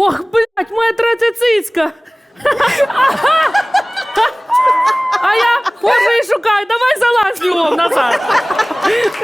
Ох, блядь, моя третя цицька. А я ходжу і шукаю, давай залазь його назад.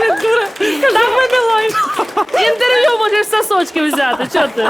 Так вимилай. Інтерв'ю можеш сосочки взяти, чого ти?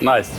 Настя,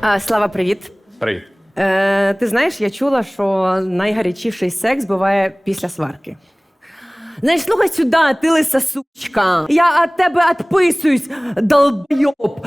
А, Слава, привіт. привіт. Е, ти знаєш, я чула, що найгарячіший секс буває після сварки. Знаєш, слухай сюди, ти лиса сучка. Я від тебе відписуюсь, долбойоб.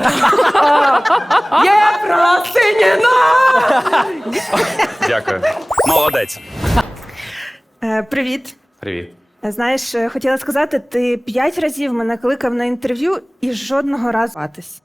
Я просиніна! Дякую. Молодець. Е, Привіт. Привіт. Знаєш, е, хотіла сказати, ти п'ять разів мене кликав на інтерв'ю і жодного разу зватись.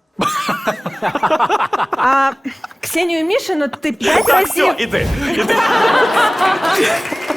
А Ксенію Мішину ти п'ять разів. все, іди. іди.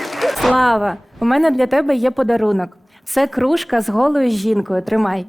Слава, у мене для тебе є подарунок. Це кружка з голою жінкою. Тримай.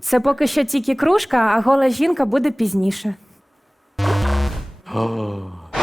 Це поки що тільки кружка, а гола жінка буде пізніше.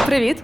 Привіт.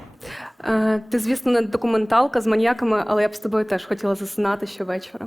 Е, ти, звісно, не документалка з маніяками, але я б з тобою теж хотіла засинати щовечора.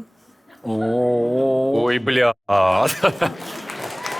Ой, бля.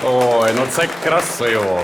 Ой, ну це красиво.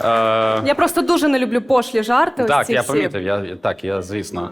Е, Я просто дуже не люблю пошлі жарти. ось так, ці я всі. помітив, я, так, я, звісно.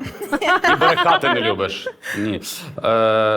І брехати не любиш. Ні. Е,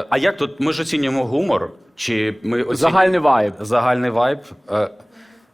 а як тут? Ми ж оцінюємо гумор? Чи ми оцінюємо... Загальний вайб. Загальний вайб? Е,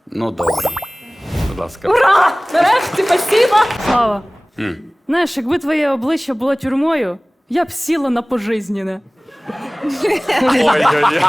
ну, добре. Будь ласка. Ура! Нарешті, спасибо! Слава, знаєш, якби твоє обличчя було тюрмою, я б сіла на пожизнене. Ой-ой-ой.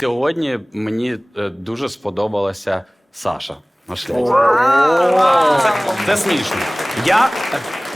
Сьогодні мені е, дуже сподобалася Саша. Машляцька. Це, це смішно. Я,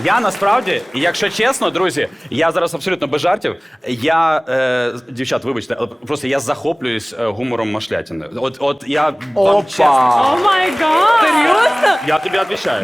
я насправді, якщо чесно, друзі, я зараз абсолютно без жартів. Я, е, дівчат, вибачте, але просто я захоплююсь е, гумором Машлятіни. От, от я вам чесно, О май гад! я тобі відповідаю.